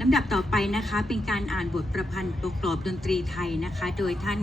ลำดับต่อไปนะคะ เป็นการอ่านบทประพันธ์ประกอบดนตรีไทยนะคะ โดยท่าน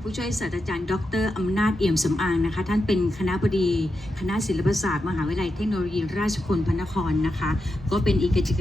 ผู้ช่วยศาสตราจารย์ ดรอำนาจเอี่ยมสำอางนะคะ ท่านเป็นคณะบดีคณะศิลปศาสตร์มหาวิทยาลัยเทคโนโลยีราชพลพระนครนะคะ ก็เป็นอีกกิจก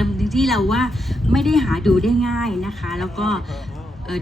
รรมที่เราว่าไม่ได้หาดูได้ง่ายนะคะ แล้วก็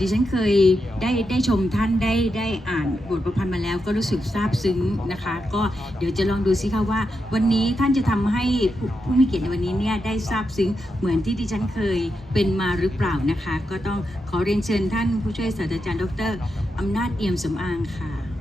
ดิฉันเคยได้ได้ชมท่านได้ได้อ่านบทประพันธ์มาแล้วก็รู้สึกซาบซึ้งนะคะ ก็เดี๋ยวจะลองดูซิค่ะว่า วันนี้ท่านจะทำให้ผู้ผู้มีเกียรติในวันนี้เนี่ยได้ซาบซึ้งเหมือนที่ดิฉันเคยเป็นมาหรือเปล่านะคะ ก็ต้องขอเรียนเชิญท่านผู้ช่วยศาสตราจารย์ ดรอำนาจเอี่ยมสมอางค่ะ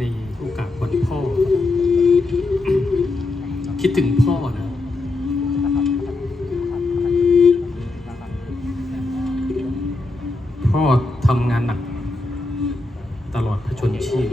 ในโอกาสวันพ่อ คิดถึงพ่อนะ พ่อทำงานหนัก ตลอดพชนชีพ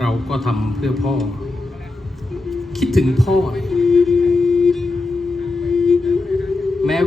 เราก็ทำเพื่อพ่อ คิดถึงพ่อ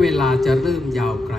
เวลาจะเริ่มยาวไกล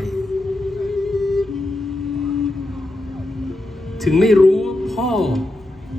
ถึงไม่รู้พ่อ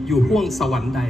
อยู่ห้วงสวรรค์ใด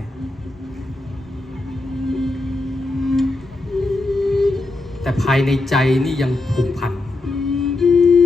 แต่ภายในใจนี่ยังผูกพัน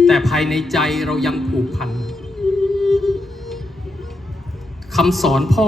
แต่ภายในใจเรายังผูกพันคำสอนพ่อ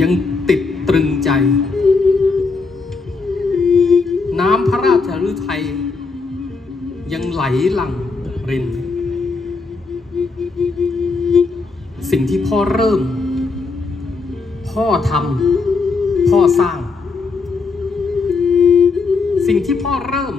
ยังติดตรึงใจ ฤทัยยังไหลหลั่งริน สิ่งที่พ่อเริ่ม พ่อทำพ่อสร้าง สิ่งที่พ่อเริ่ม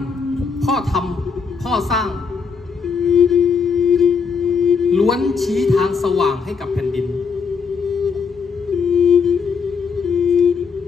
พ่อทำพ่อสร้าง ล้วนชี้ทางสว่างให้กับแผ่นดิน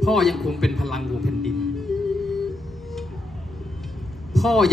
พ่อยังคงเป็นพลัง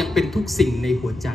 ยังเป็นทุกสิ่งในหัวใจ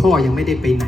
พ่อยังไม่ได้ไปไหน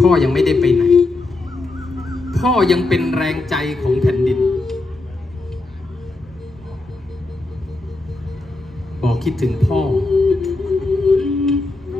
พ่อยังไม่ได้ไปไหน พ่อยังเป็นแรงใจของแผ่นดิน บอกคิดถึงพ่อ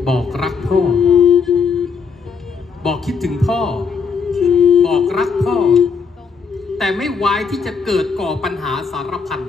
บอกรักพ่อ บอกคิดถึงพ่อ บอกรักพ่อ แต่ไม่ไวายที่จะเกิดก่อปัญหาสารพัน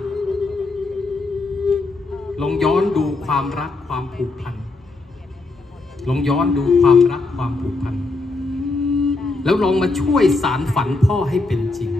ลองย้อนดูความรักความผูกพันลองย้อนดูความรักความผูกพันแล้วลองมาช่วยสารฝันพ่อให้เป็นจริง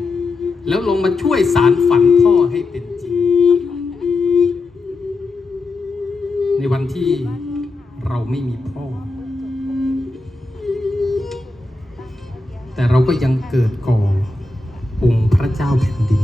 แล้วลองมาช่วยสารฝันพ่อให้เป็นจริง ในวันที่เราไม่มีพ่อ แต่เราก็ยังเกิดก่อ องค์พระเจ้าแผ่นดิน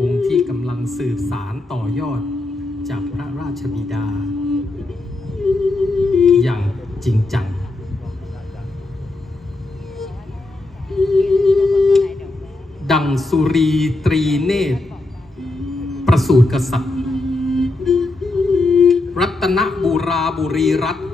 องค์ที่กำลังสืบสารต่อยอดจากพระราชบิดา อย่างจริงจัง ดังสุรีตรีเนตร ประสูตรกษัตริย์ รัตนบุราบุรีรัตน์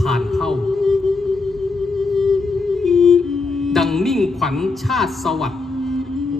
ผ่านเข้า ดังนิ่งขวัญชาติสวัสดิ์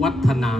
วัฒนา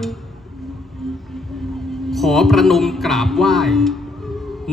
ขอประนมกราบไหว้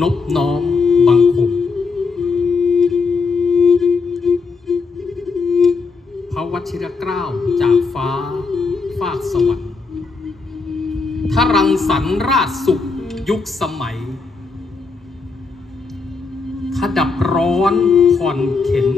นบน้อมบังคมพระวชิรเกล้าจากฟ้าฟากสวรรค์ทรังสรรราชสุขยุคสมัยขดับร้อนผ่อนเข็น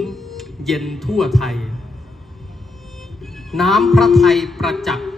เย็นทั่วไทย น้ำพระไทยประจักษ์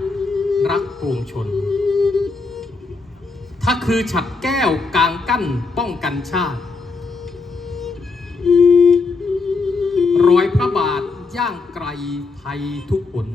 รักปวงชน ถ้าคือฉัดแก้วกลางกั้นป้องกันชาติ รอยพระบาทย่างไกลไทยทุกผล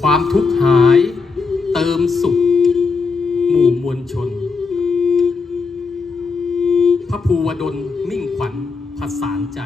ความทุกข์หายเติมสุข หมู่มวลชน พระภูวดลมิ่งขวัญผสานใจ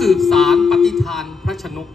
สืบสารปฏิทานพระชนก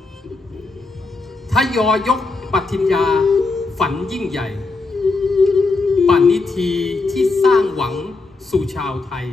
ถ้ายอยกปฏิญญาฝันยิ่งใหญ่ปณิธีที่สร้างหวังสู่ชาวไทย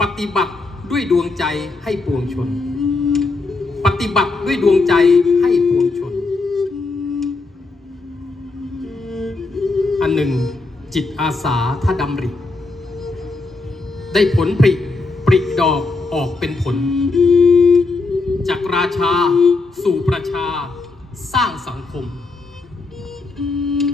ปฏิบัติด้วยดวงใจให้ปวงชน ปฏิบัติด้วยดวงใจให้ปวงชน อันหนึ่งจิตอาสาท่าดำริ ได้ผลผลิปริดอก ออกเป็นผล จากราชาสู่ประชาสร้างสังคม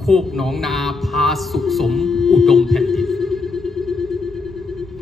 โคกหนองนาพาสุขสมอุดมแผ่นดิน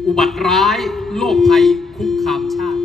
อุบัติร้ายโลกภัยคุกคามชาติ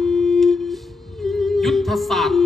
ยุทธศาสตร์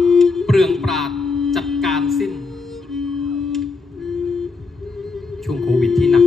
เปลืองปราดจัดการสิ้น ช่วงโควิดที่หนัก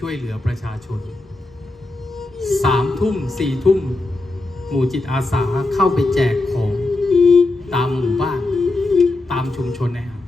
ช่วยเหลือประชาชนสามทุ่มสี่ทุ่ม หมู่จิตอาสาเข้าไปแจกของตามหมู่บ้าน ตามชุมชนนะครับ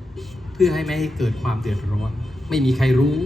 เพื่อให้ไม่ให้เกิดความเดือดร้อน ไม่มีใครรู้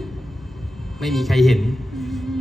ไม่มีใครเห็น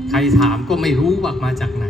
ใครถามก็ไม่รู้ว่ามาจากไหน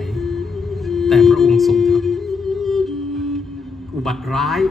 แต่พระองค์ทรงทำอุบัติร้าย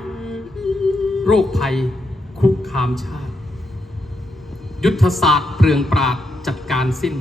โรคภัยคุกคามชาติ ยุทธศาสตร์เปลืองปราดจัด การสิ้น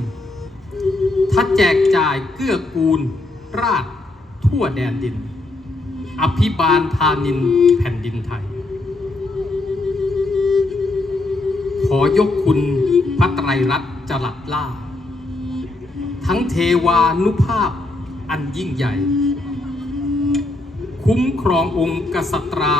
ถ้าแจกจ่ายเกื้อกูล ราดทั่วแดนดิน อภิบาลทานินแผ่นดินไทย ขอยกคุณพระไตรรัตน์จรัสล่า ทั้งเทวานุภาพอันยิ่งใหญ่ คุ้มครององค์กษัตรา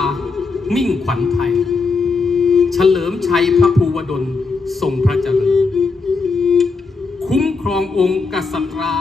มิ่งขวัญไทย เฉลิมชัยพระภูวดลทรงพระเจริญ องค์กษัตรา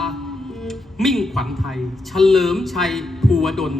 มิ่งขวัญไทย เฉลิมชัยภูวดล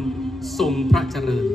ทรงพระเจริญ